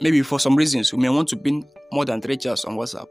maybe for some reasons we may want to pin more than three chats on WhatsApp,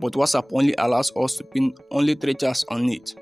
but WhatsApp only allows us to pin only three chats on it.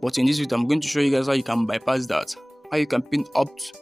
But in this video, I'm going to show you guys how you can bypass that, how you can pin up to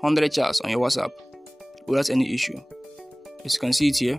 100 chats on your WhatsApp without any issue. As you can see it here,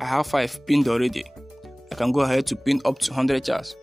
I have 5 pinned already. I can go ahead to pin up to 100 chats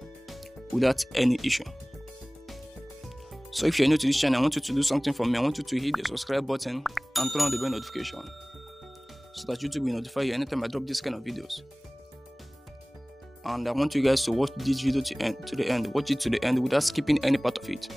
without any issue. So if you're new to this channel, I want you to do something for me. I want you to hit the subscribe button and turn on the bell notification so that YouTube will notify you anytime I drop this kind of videos. And I want you guys to watch this video to end to the end. Watch it to the end without skipping any part of it.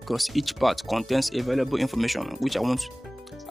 Because each part contains a valuable information which I want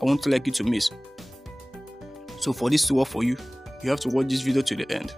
I won't like you to miss. So for this to work for you, you have to watch this video to the end.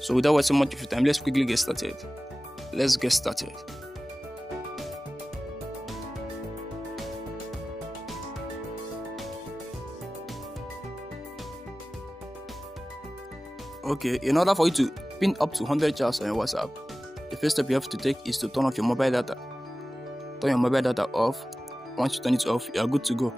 So without wasting much of your time, let's quickly get started. Let's get started. Okay, in order for you to pin up to 100 chats on your WhatsApp, the first step you have to take is to turn off your mobile data. Turn your mobile data off. Once you turn it off, you are good to go.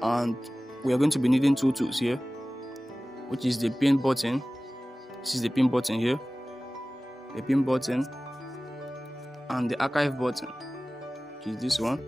And we are going to be needing two tools here, which is the pin button. This is the pin button here, the pin button, and the archive button, which is this one.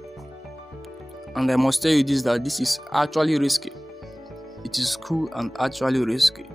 And I must tell you this that this is actually risky. It is cool and actually risky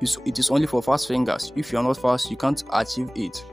it is only for fast fingers. If you are not fast, you can't achieve it.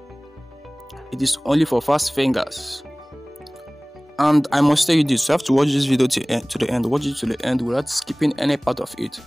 It is only for fast fingers. And I must tell you this: you have to watch this video to, the end. Watch it to the end without skipping any part of it.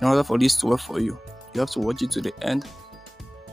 In order for this to work for you, you have to watch it to the end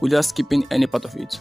without skipping any part of it.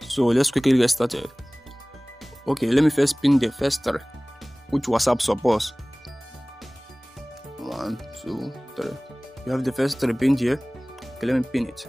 So let's quickly get started. Okay, let me first pin the first three, which WhatsApp supports. One, two, three you have the first three here. Okay let me pin it.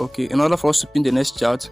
Okay in order for us to pin the next chart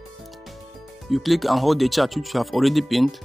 you click and hold the chart which you have already pinned.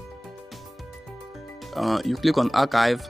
Uh, you click on archive.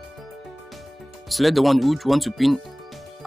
Select the one which you want to pin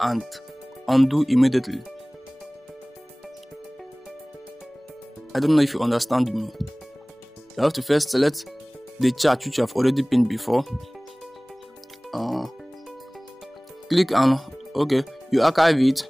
and undo immediately. I don't know if you understand me. You have to first select the chart which you have already pinned before. Uh, click and okay you archive it.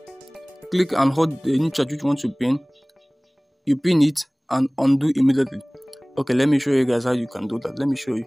Click and hold the new chart which you want to pin. You pin it and undo immediately. Okay let me show you guys how you can do that. Let me show you.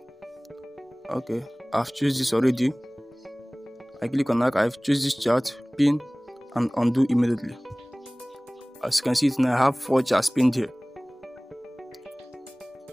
Okay i've choose this already. I click on archive choose this chart pin and undo immediately. As you can see now i have four charts pinned here.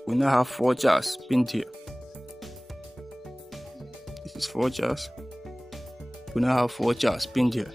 We now have four charts pinned here. This is four charts we now have four charts pinned here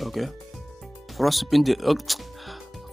okay. To pin the uh,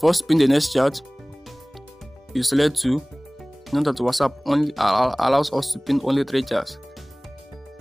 us to pin the next chart you select two. Note that whatsapp only allows us to pin only three charts.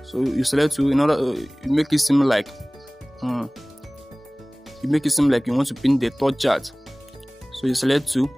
So you select two. In order uh, you make it seem like um, you make it seem like you want to pin the third chart. So you select two.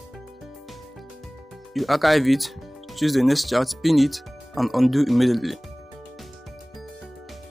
You archive it choose the next chart pin it and undo immediately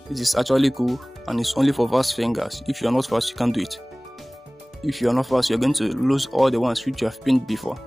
it is actually cool and it's only for fast fingers. If you're not fast, you can't do it. If you're not fast, you're going to lose all the ones which you have pinned before.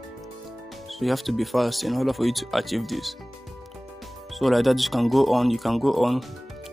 So you have to be fast in order for you to achieve this. So like that, you can go on, you can go on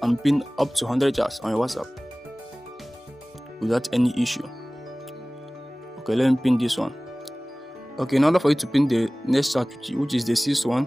and pin up to 100 charts on your WhatsApp without any issue. Okay, let me pin this one. Okay, in order for you to pin the next chart, which is the sixth one,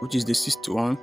which is the sixth one,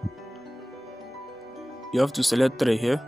you have to select 3 here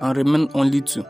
and remain only 2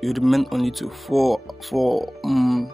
you remain only 2 for for um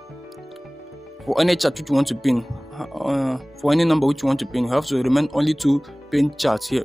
for any chart which you want to pin uh, for any number which you want to pin you have to remain only 2 pin charts here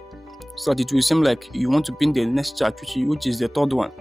so that it will seem like you want to pin the next chart which, which is the third one.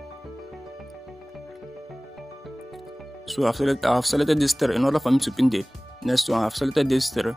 So I've selected, I've selected this three in order for me to pin the next one. I've selected this three.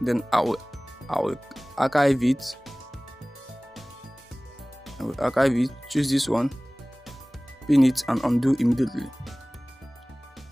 Then I will I will archive it I archive it, choose this one, pin it and undo immediately.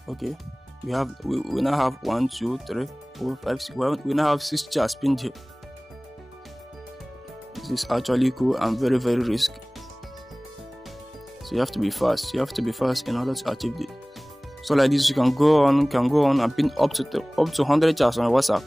Okay, we have we, we now have one, two, three, four, five, six. Well, we now have six charts pinned here. This is actually cool and very very risky. So you have to be fast. You have to be fast in order to achieve this. So like this, you can go on, can go on and pin up to up to 100 chats on WhatsApp.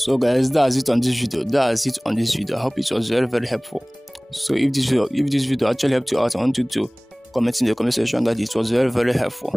So guys, that's it on this video. That's it on this video. I hope it was very very helpful. So if this video, if this video actually helped you out, I want you to comment in the comment section that it was very very helpful.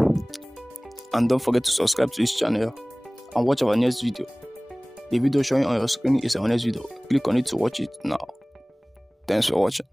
And don't forget to subscribe to this channel and watch our next video. The video showing on your screen is our next video. Click on it to watch it now. Thanks for watching.